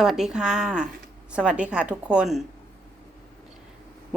สวัสดีค่ะ สวัสดีค่ะทุกคน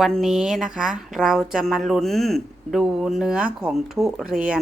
วันนี้นะคะ เราจะมาลุ้นดูเนื้อของทุเรียน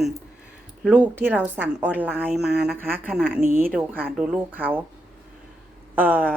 ลูกที่เราสั่งออนไลน์มานะคะ ขณะนี้ดูค่ะดูลูกเขาเออ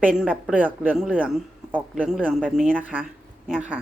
เป็นแบบเปลือกเหลืองๆออกเหลืองๆแบบนี้นะคะ เนี่ยค่ะ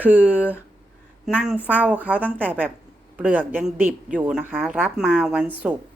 คือนั่งเฝ้าเขาตั้งแต่แบบเปลือกยังดิบอยู่นะคะ รับมาวันศุกร์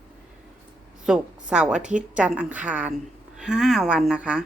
ศุกร์เสาร์อาทิตย์จันทร์อังคารห้าวันนะคะ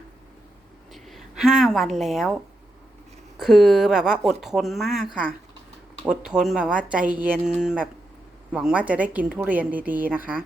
ห้าวันแล้ว คือแบบว่าอดทนมากค่ะ อดทนแบบว่าใจเย็นแบบหวังว่าจะได้กินทุเรียนดีๆนะคะ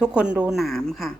ทุกคนดูหนามค่ะ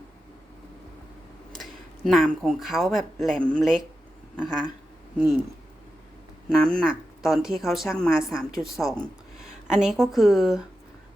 หนามของเขาแบบแหลมเล็กนะคะ นี่ น้ำหนักตอนที่เขาช่างมาสามจุดสองอันนี้ก็คือ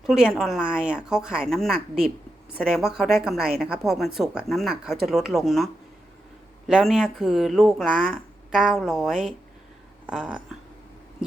ทุเรียนออนไลน์อะเขาขายน้ำหนักดิบ แสดงว่าเขาได้กำไรนะคะ พอมันสุกอะน้ำหนักเขาจะลดลงเนาะแล้วเนี่ยคือลูกละเก้าร้อย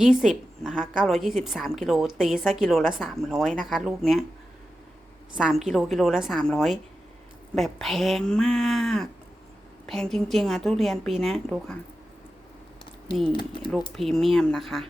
ยี่สิบนะคะเก้าร้อยี่สิบสามกิโลตีซะกิโลละสามร้อยนะคะ ลูกเนี้ยสามกิโลกิโลละสามร้อยแบบแพงมาก แพงจริง ๆอะทุเรียนปีนี้ดูค่ะ นี่ลูกพรีเมียมนะคะ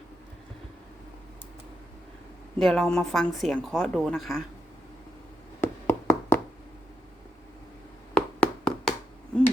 เดี๋ยวเรามาฟังเสียงเคาะดูนะคะ อืม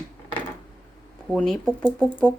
ภูนี้ปุ๊กปุ๊กปุ๊กปุ๊ก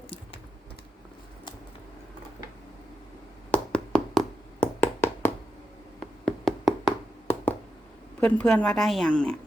เพื่อนเพื่อนๆว่าได้ยังเนี่ย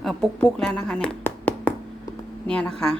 เออปุ๊กปุ๊กแล้วนะคะ เนี่ย เนี่ยนะคะ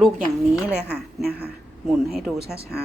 ลูกอย่างนี้เลยค่ะ เนี่ยค่ะ หมุนให้ดูช้า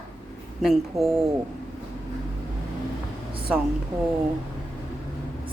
ๆหนึ่งโพ สองโพ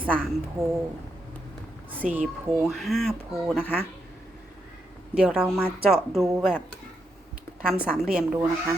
สามโพสี่โพห้าโพนะคะ เดี๋ยวเรามาเจาะดูแบบทำสามเหลี่ยมดูนะคะ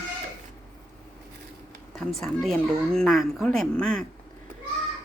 ทำสามเหลี่ยมดูหนามเขาแหลมมาก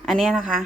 อันนี้นะคะ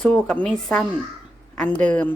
สู้กับมีดสั้นอันเดิม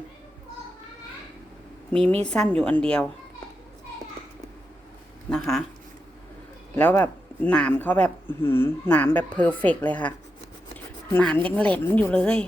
มีมีดสั้นอยู่อันเดียวนะคะ แล้วแบบ หนามเขาแบบหือหนามแบบเพอร์เฟกเลยค่ะ หนามยังแหลมอยู่เลย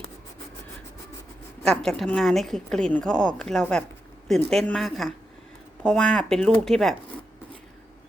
กลับจากทำงานนี่คือกลิ่นเขาออกคือเราแบบตื่นเต้นมากค่ะ เพราะว่าเป็นลูกที่แบบ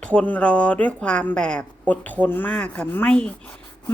ทนรอด้วยความแบบอดทนมากค่ะ ไม่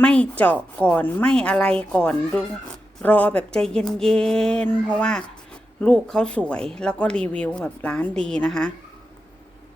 ไม่เจาะก่อนไม่อะไรก่อนดูรอแบบใจเย็นๆเพราะว่าลูกเขาสวยแล้วก็รีวิวแบบร้านดีนะคะ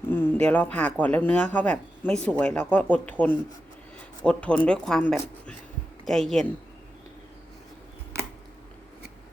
อืมเดี๋ยวเราผ่าก่อนแล้วเนื้อเขาแบบไม่สวยเราก็อดทน อดทนด้วยความแบบใจเย็น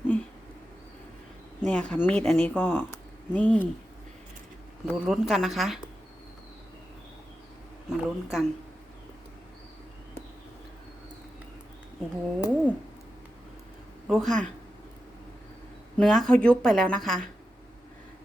นี่เนี่ยค่ะมีดอันนี้ก็นี่ ดูลุ้นกันนะคะ มาลุ้นกันโอ้โหดูค่ะ เนื้อเขายุบไปแล้วนะคะ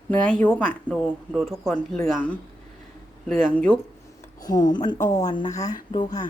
เนื้อยุบอะ ดูดูทุกคนเหลือง เหลืองยุบหอมอ่อนๆนะคะ ดูค่ะ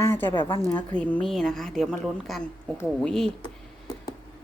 น่าจะแบบว่าเนื้อครีมมี่นะคะ เดี๋ยวมาลุ้นกัน โอ้โห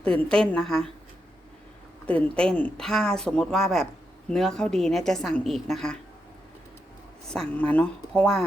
ตื่นเต้นนะคะ ตื่นเต้น ถ้าสมมติว่าแบบเนื้อเข้าดีเนี่ยจะสั่งอีกนะคะ สั่งมาเนาะเพราะว่า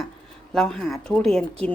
เราหาทุเรียนกิน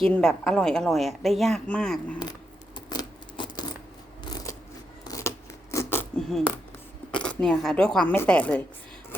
กินแบบอร่อยอร่อยอะได้ยากมากนะคะ อือหือ เนี่ยค่ะ ด้วยความไม่แตกเลย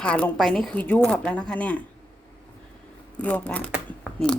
ผ่าลงไปนี่คือยวบแล้วนะคะ เนี่ยยวบแล้วนี่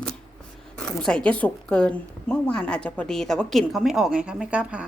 สงสัยจะสุกเกิน เมื่อวานอาจจะพอดี แต่ว่ากลิ่นเขาไม่ออกไงคะไม่กล้าผ่า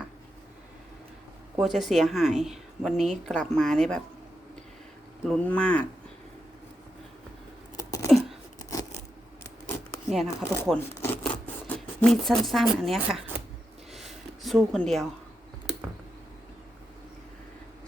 กลัวจะเสียหาย วันนี้กลับมานี่แบบลุ้นมาก เนี่ยนะคะทุกคน มีดสั้น ๆ อันนี้ค่ะ สู้คนเดียว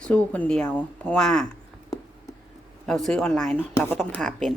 สู้คนเดียว เพราะว่า เราซื้อออนไลน์เนาะเราก็ต้องผ่าเป็น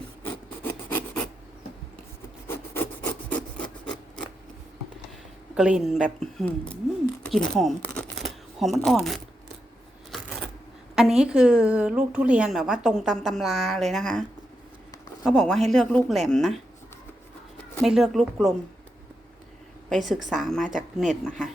กลิ่นแบบหือกลิ่นหอม หอมมันอ่อน อันนี้คือลูกทุเรียนแบบว่าตรงตามตำราเลยนะคะเขาบอกว่าให้เลือกลูกแหลมนะ ไม่เลือกลูกกลม ไปศึกษามาจากเน็ตนะคะ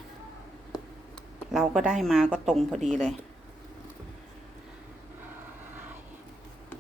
เราก็ได้มาก็ตรงพอดีเลย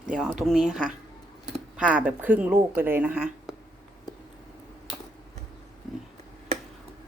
เดี๋ยวเอาตรงนี้ค่ะ ผ่าแบบครึ่งลูกไปเลยนะคะ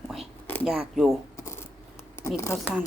โอ้ยยากอยู่ มีข้าวสั้น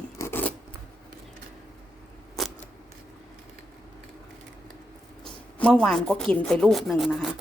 เมื่อวานก็กินไปลูกหนึ่งนะคะ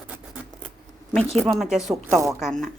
ไม่คิดว่ามันจะสุกต่อกันนะ่ะ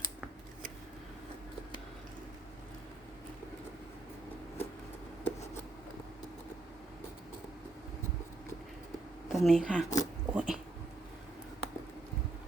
นี้ค่ะ โอ้ย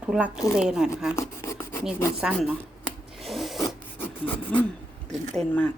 ทุลักทุเลหน่อยนะคะ มีดมันสั้นเนาะตื่นเต้นมาก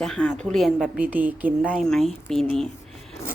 จะหาทุเรียนแบบดีๆ กินได้ไหม ปีนี้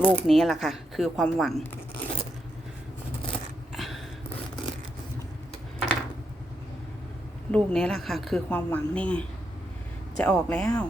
ลูกนี้แหละค่ะ คือความหวัง ลูกนี้แหละค่ะ คือความหวังนี่ไง จะออกแล้ว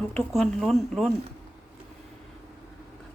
ทุกทุกคนลุ้นลุ้น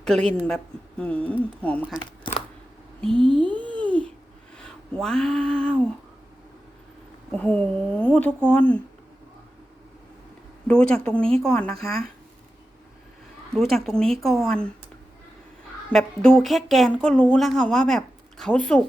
กลิ่นแบบหืมหอมค่ะ นี่ ว้าว โอ้โห ทุกคน ดูจากตรงนี้ก่อนนะคะ ดูจากตรงนี้ก่อน แบบดูแค่แกนก็รู้แล้วค่ะว่าแบบเขาสุก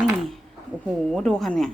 นี่ โอ้โห ดูค่ะเนี่ย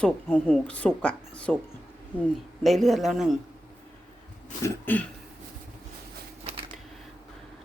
สุกโอ้โห สุกอะสุก ได้เลือดแล้วหนึ่ง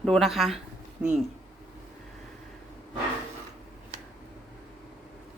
ดูนะคะ นี่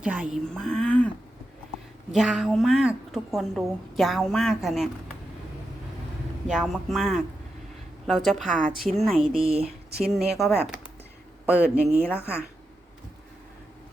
ใหญ่มาก ยาวมากทุกคนดู ยาวมากค่ะเนี่ย ยาวมากๆ เราจะผ่าชิ้นไหนดี ชิ้นนี้ก็แบบเปิดอย่างนี้แล้วค่ะ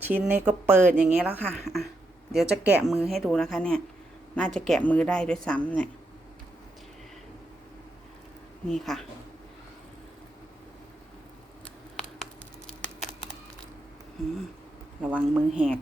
ชิ้นนี้ก็เปิดอย่างนี้แล้วค่ะอะ เดี๋ยวจะแกะมือให้ดูนะคะเนี่ย น่าจะแกะมือได้ด้วยซ้ำเนี่ย นี่ค่ะ ระวังมือแหก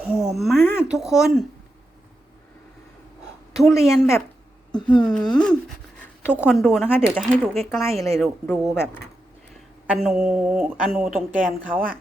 หอมมากทุกคน ทุเรียนแบบหือทุกคนดูนะคะ เดี๋ยวจะให้ดูใกล้ ๆ เลยดูดูแบบ อนูอนูตรงแกนเขาอะ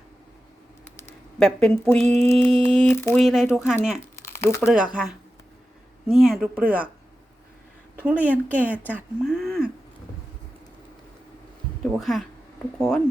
แบบเป็นปุยปุยเลยดูค่ะเนี่ย ดูเปลือกค่ะ เนี่ยดูเปลือก ทุเรียนแก่จัดมาก ดูค่ะ ทุกคน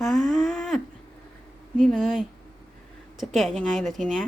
ปาด นี่เลย จะแกะยังไงเลยทีเนี้ย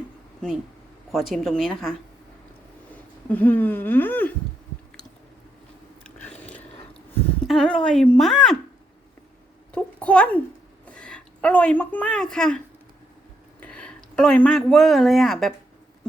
นี่ ขอชิมตรงนี้นะคะ อือหืออร่อยมาก ทุกคน อร่อยมากๆค่ะ อร่อยมากเวอร์เลยอะ แบบ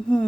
หื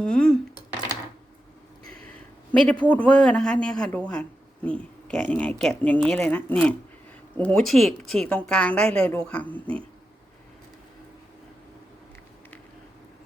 ไม่ได้พูดเวอร์นะคะ เนี่ยค่ะดูค่ะ นี่ แกะยังไง แกะอย่างนี้เลยนะเนี่ยโอ้โหฉีกฉีกตรงกลางได้เลยดูค่ะเนี่ย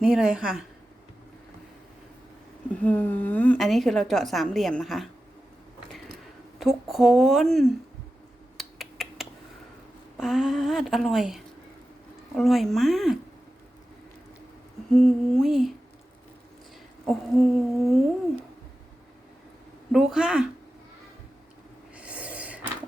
นี่เลยค่ะอืออันนี้คือเราเจาะสามเหลี่ยมนะคะ ทุกคนปาดอร่อย อร่อยมากหูยโอ้โห ดูค่ะ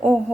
โอ้โห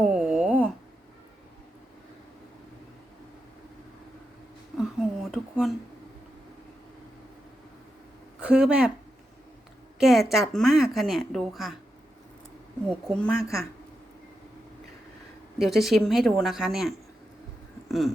โอ้โห ทุกคน คือแบบแก่จัดมากค่ะเนี่ย ดูค่ะ โอ้โห คุ้มมากค่ะ เดี๋ยวจะชิมให้ดูนะคะเนี่ย อืม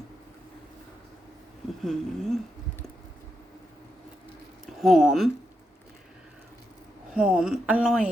หอม หอมอร่อย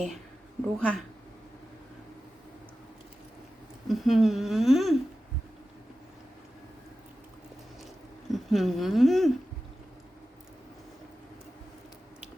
ดูค่ะอือหืออือหือ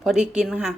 พอดีกินค่ะ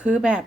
คือแบบ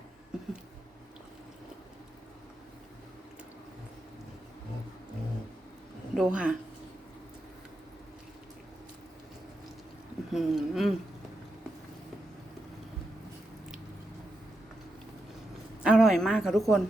ค่ะทุกคน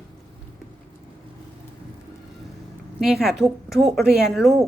นี่ค่ะ ทุกทุเรียนลูก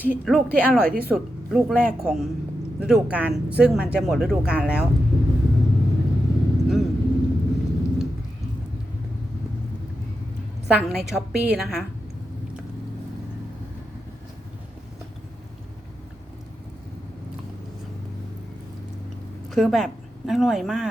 ที่ลูกที่อร่อยที่สุด ลูกแรกของฤดูกาลซึ่งมันจะหมดฤดูกาลแล้วสั่งในช้อปปี้นะคะ คือแบบอร่อยมาก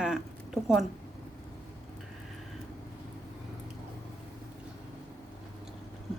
ทุกคน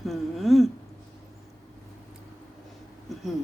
หืออื้อหือ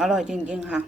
อร่อยจริง ๆ ค่ะ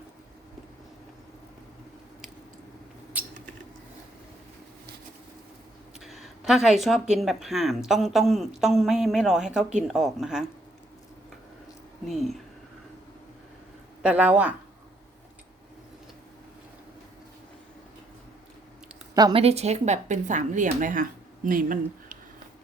ถ้าใครชอบกินแบบห่าม ต้องต้องต้องไม่ไม่รอให้เขากินออกนะคะ นี่ แต่เราอะเราไม่ได้เช็คแบบเป็นสามเหลี่ยมเลยค่ะ นี่มัน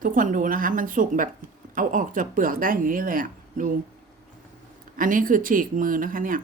ทุกคนดูนะคะ มันสุกแบบเอาออกจากเปลือกได้อย่างนี้เลยอะดู อันนี้คือฉีกมือนะคะ เนี่ย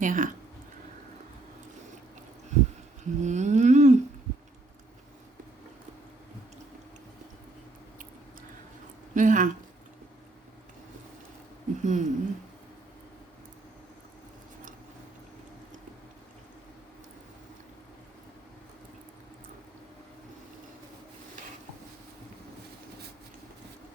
เนี่ยค่ะอืมนี่ค่ะ อือหือ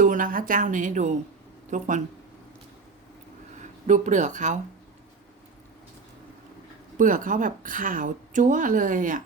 ดูนะคะเจ้านี้ดู ทุกคน ดูเปลือกเขาเปลือกเขาแบบขาวจั๊วเลยอะ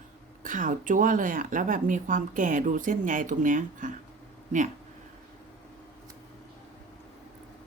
ขาวจั๊วเลยอะ แล้วแบบมีความแก่ดูเส้นใยตรงเนี้ยค่ะ เนี่ย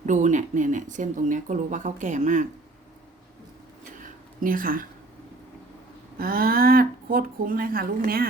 ดูเนี่ยเนี่ยเนี่ยเส้นตรงเนี้ยก็รู้ว่าเขาแก่มาก เนี่ยค่ะอาโคตรคุ้มเลยค่ะลูกเนี้ย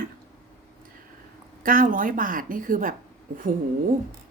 เก้าร้อยบาทนี่คือแบบ โอ้โห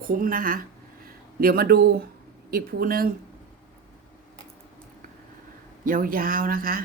คุ้มนะคะ เดี๋ยวมาดูอีกภูหนึ่งยาวๆนะคะ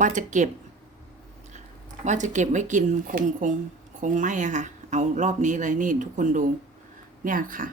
ว่าจะเก็บ ว่าจะเก็บไว้กินคงคงคงไม่อะค่ะ เอารอบนี้เลยนี่ทุกคนดู เนี่ยค่ะ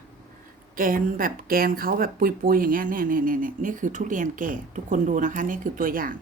แกนแบบแกนเขาแบบปุยๆอย่างเงี้ยเนี่ยเนี่ยเนี่ยเนี่ยนี่คือทุเรียนแก่ ทุกคนดูนะคะ นี่คือตัวอย่าง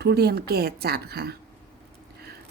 ทุเรียนแก่จัดค่ะ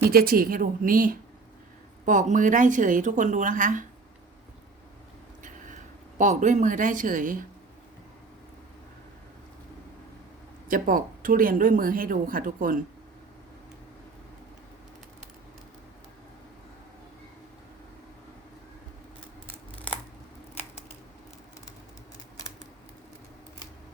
นี่จะฉีกให้ดูนี่ ปอกมือได้เฉย ทุกคนดูนะคะ ปอกด้วยมือได้เฉย จะปอกทุเรียนด้วยมือให้ดูค่ะทุกคน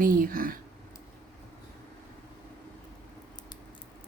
นี่ค่ะ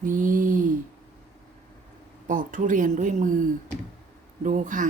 นี่ ปอกทุเรียนด้วยมือ ดูค่ะ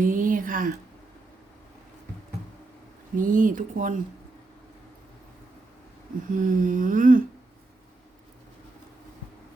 นี่ค่ะ นี่ทุกคนหือ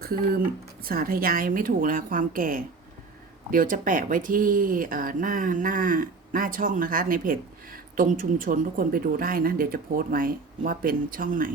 คือสาธยายไม่ถูกแล้วความแก่ เดี๋ยวจะแปะไว้ที่หน้าหน้าหน้าช่องนะคะ ในเพจตรงชุมชนทุกคนไปดูได้นะ เดี๋ยวจะโพสต์ไว้ว่าเป็นช่องไหน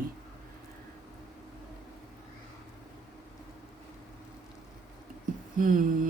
หื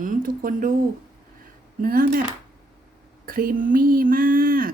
มทุกคนดู เนื้อแบบ ครีมมี่มาก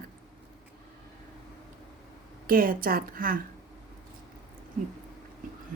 แก่จัดค่ะ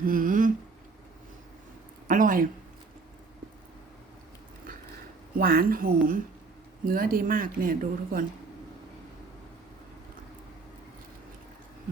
หืมอร่อย หวานหอม เนื้อดีมากเนี่ย ดูทุกคน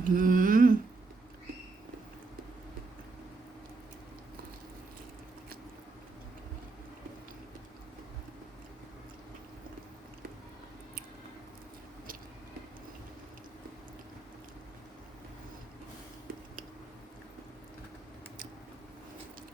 หืม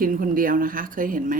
กินคนเดียวนะคะ เคยเห็นไหม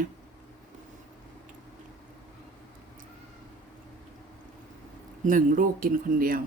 หนึ่งลูกกินคนเดียว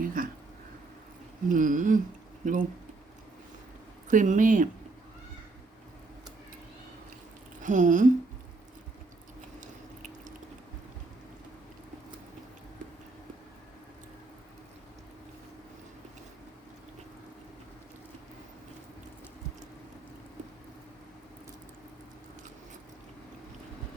นี่ค่ะ หืมดูครีมมี่หอม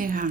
นี่ค่ะ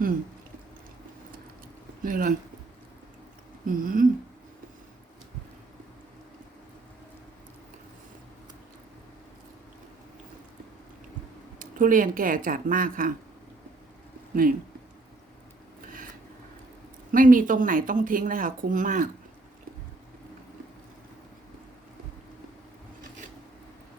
อืม นี่เลย อืม ทุเรียนแก่จัดมากค่ะ นี่ ไม่มีตรงไหนต้องทิ้งเลยค่ะ คุ้มมาก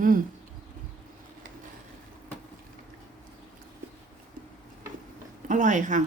อืมอร่อยค่ะ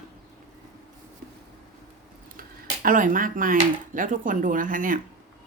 อร่อยมากมาย แล้วทุกคนดูนะคะเนี่ย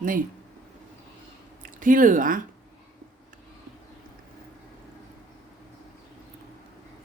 นี่ ที่เหลือ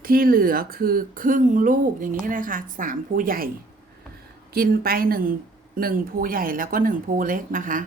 ที่เหลือคือครึ่งลูกอย่างนี้เลยค่ะ สามภูใหญ่ กินไปหนึ่งหนึ่งภูใหญ่แล้วก็หนึ่งภูเล็กนะคะ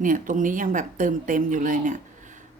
เนี่ย ตรงนี้ยังแบบเติมเต็มอยู่เลยเนี่ย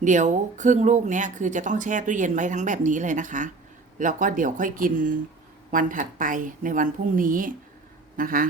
เดี๋ยวครึ่งลูกเนี้ยคือจะต้องแช่ตู้เย็นไว้ทั้งแบบนี้เลยนะคะ แล้วก็เดี๋ยวค่อยกินวันถัดไปในวันพรุ่งนี้นะคะ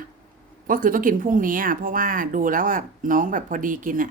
ก็คือต้องกินพรุ่งนี้อะเพราะว่าดูแล้วว่าน้องแบบพอดีกินอะ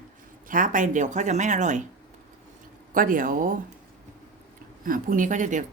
ช้าไปเดี๋ยวเขาจะไม่อร่อย ก็เดี๋ยวพรุ่งนี้ก็จะเดี๋ยว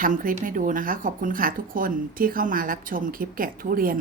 ทำคลิปให้ดูนะคะ ขอบคุณค่ะทุกคนที่เข้ามารับชมคลิปแกะทุเรียน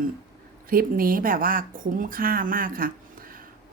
คลิปนี้แบบว่าคุ้มค่ามากค่ะ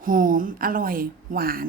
หอม อร่อย หวาน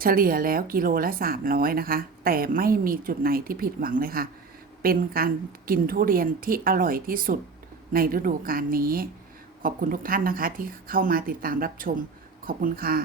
เฉลี่ยแล้วกิโลละสามร้อยนะคะ แต่ไม่มีจุดไหนที่ผิดหวังเลยค่ะ เป็นการกินทุเรียนที่อร่อยที่สุดในฤดูกาลนี้ ขอบคุณทุกท่านนะคะที่เข้ามาติดตามรับชม ขอบคุณค่ะ